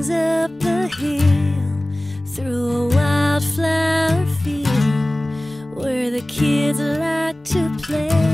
runs up the hill through a wildflower field where the kids like to play.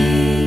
You.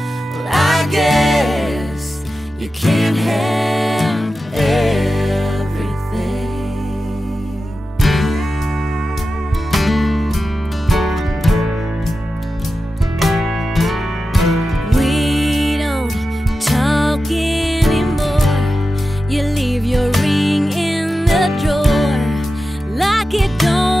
don't